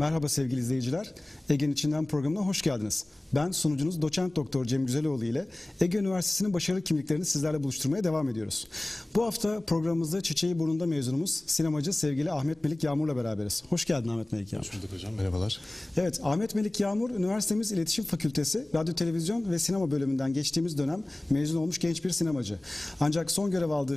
Merhaba sevgili izleyiciler. Ege'nin içinden programına hoş geldiniz. Ben sunucunuz doçent doktor Cem Güzeloğlu ile Ege Üniversitesi'nin başarılı kimliklerini sizlerle buluşturmaya devam ediyoruz. Bu hafta programımızda Çiçeği Burnunda mezunumuz sinemacı sevgili Ahmet Melik Yağmur'la beraberiz. Hoş geldin Ahmet Melik Yağmur. Hoş bulduk hocam. Merhabalar. Evet, Ahmet Melik Yağmur, üniversitemiz İletişim Fakültesi, Radyo, Televizyon ve Sinema bölümünden geçtiğimiz dönem mezun olmuş genç bir sinemacı. Ancak son görev aldığı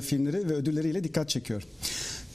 filmleri ve ödülleriyle dikkat çekiyor.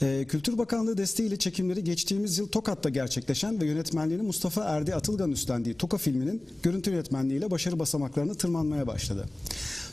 Ee, Kültür Bakanlığı desteğiyle çekimleri geçtiğimiz yıl Tokat'ta gerçekleşen ve yönetmenliğini Mustafa Erdi Atılgan üstlendiği Toka filminin görüntü yönetmenliğiyle başarı basamaklarını tırmanmaya başladı.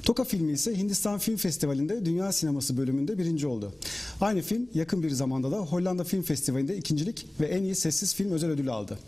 Toka filmi ise Hindistan Film Festivali'nde Dünya Sineması bölümünde birinci oldu. Aynı film yakın bir zamanda da Hollanda Film Festivali'nde ikincilik ve en iyi sessiz film özel ödülü aldı.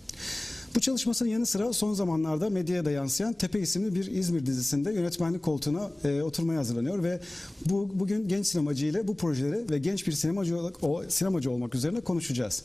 Bu çalışmasının yanı sıra son zamanlarda medyaya da yansıyan Tepe isimli bir İzmir dizisinde yönetmenlik koltuğuna e, oturmaya hazırlanıyor ve bu bugün genç sinemacı ile bu projeleri ve genç bir sinemacı olarak o sinemacı olmak üzerine konuşacağız.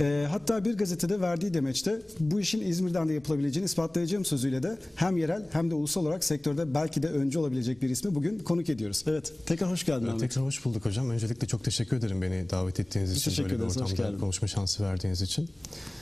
E, hatta bir gazetede verdiği demeçte bu işin İzmir'den de yapılabileceğini ispatlayacağım sözüyle de hem yerel hem de ulusal olarak sektörde belki de öncü olabilecek bir ismi bugün konuk ediyoruz. Evet, tekrar hoş geldin. Evet, tekrar hoş bulduk hocam. Öncelikle çok teşekkür ederim beni davet ettiğiniz için. teşekkür böyle bir ederiz, hoş geldin. konuşma şansı verdiğiniz için.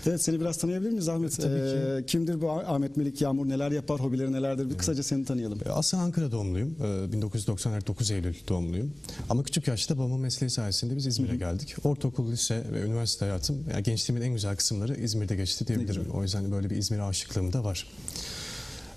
Evet, seni biraz tanıyabilir miyiz Ahmet? Tabii ki. Kimdir bu Ahmet Melik Yağmur? Neler yapar? Hobileri nelerdir? Bir kısaca seni tanıyalım. Aslında Ankara doğumluyum. Ee, 1994 9 Eylül doğumluyum. Ama küçük yaşta babamın mesleği sayesinde biz İzmir'e geldik. Ortaokul, lise ve üniversite hayatım, yani gençliğimin en güzel kısımları İzmir'de geçti diyebilirim. O yüzden böyle bir İzmir aşıklığım da var.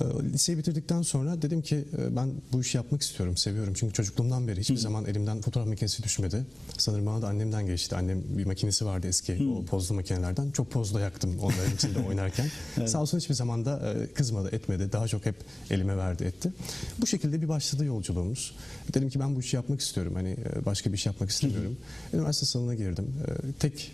Ee, Liseyi bitirdikten sonra dedim ki e, ben bu işi yapmak istiyorum, seviyorum. Çünkü çocukluğumdan beri hiçbir zaman elimden fotoğraf makinesi düşmedi. Sanırım bana da annemden geçti. Annem bir makinesi vardı eski o pozlu makinelerden. Çok pozda yaktım onların içinde oynarken. Sağ olsun hiçbir zaman da e, kızmadı, etmedi. Daha çok hep elime verdi, etti. Bu şekilde bir başladı yolculuğumuz. Dedim ki ben bu işi yapmak istiyorum. Hani e, başka bir iş yapmak istemiyorum. Üniversite sınavına girdim. E, Tek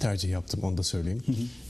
tercih yaptım, onu da söyleyeyim.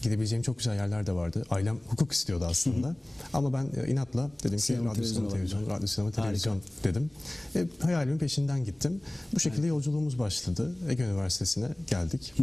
Gidebileceğim çok güzel yerler de vardı. Ailem hukuk istiyordu aslında. Ama ben e, inatla dedim ki Sinema, radyo, televizyon sinema, televizyon, radyo, sinema, Harika. televizyon dedim. E, hayalimin peşinden gittim. Bu şekilde yolculuğumuz başladı. Ege Üniversitesi'ne geldik.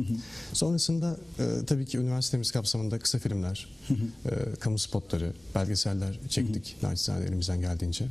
Sonrasında e, tabii ki üniversitemiz kapsamında kısa filmler, e, kamu spotları, belgeseller çektik. Naçizane elimizden geldiğince.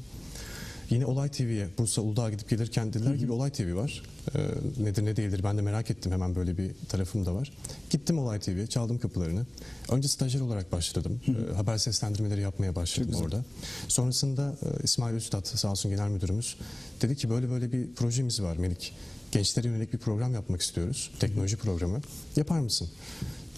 Yine Olay TV'ye, Bursa Uludağ'a gidip gelirken dediler ki bir Olay TV var. Ee, nedir ne değildir ben de merak ettim hemen böyle bir tarafım da var. Gittim Olay TV'ye, çaldım kapılarını. Önce stajyer olarak başladım. Ee, haber seslendirmeleri yapmaya başladım orada. Sonrasında e, İsmail Üstad sağ olsun genel müdürümüz dedi ki böyle böyle bir projemiz var Melik. Gençlere yönelik bir program yapmak istiyoruz. Teknoloji programı. Yapar mısın?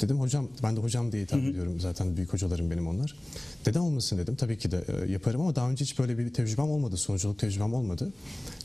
Dedim hocam, ben de hocam diye hitap ediyorum zaten büyük hocalarım benim onlar. Neden olmasın dedim. Tabii ki de e, yaparım ama daha önce hiç böyle bir tecrübem olmadı. Sunuculuk tecrübem olmadı.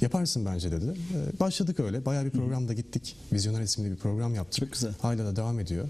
Yaparsın bence dedi. E, Başladık öyle. Bayağı bir programda gittik. Vizyoner isimli bir program yaptık. Çok güzel. Hala da devam ediyor.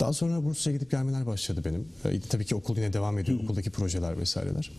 Daha sonra Bursa'ya gidip gelmeler başladı benim. E, tabii ki okul yine devam ediyor. Okuldaki projeler vesaireler.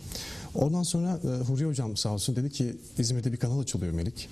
Ondan sonra e, Huriye Hocam sağ olsun dedi ki İzmir'de bir kanal açılıyor Melik.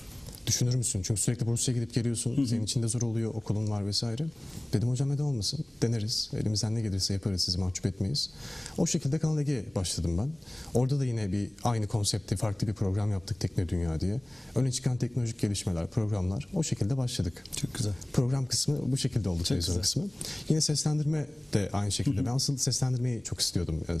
Düşünür müsün? Çünkü sürekli Bursa'ya gidip geliyorsun. Senin için de zor oluyor. Okulun var vesaire. Dedim hocam neden olmasın? Deneriz. Elimizden ne gelirse yaparız. Sizi mahcup etmeyiz. O şekilde Kanal Ege başladım ben. Orada da yine bir aynı konsepte farklı bir program yaptık Tekne Dünya diye. Öne çıkan teknolojik gelişmeler, programlar. O şekilde başladık. Çok güzel. Program kısmı bu şekilde oldu televizyon güzel. kısmı. Yine seslendirme de aynı şekilde. Ben asıl seslendirmeyi çok istiyordum. Yani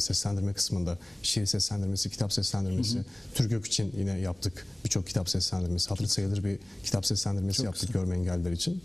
seslendirme kısmında şiir seslendirmesi, kitap seslendirmesi. Türgök için yine yaptık birçok kitap seslendirmesi. Hatırı sayılır bir kitap seslendirmesi Çok yaptık güzel. görme engelliler için.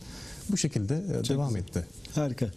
Bu şekilde e, devam güzel. etti. Harika.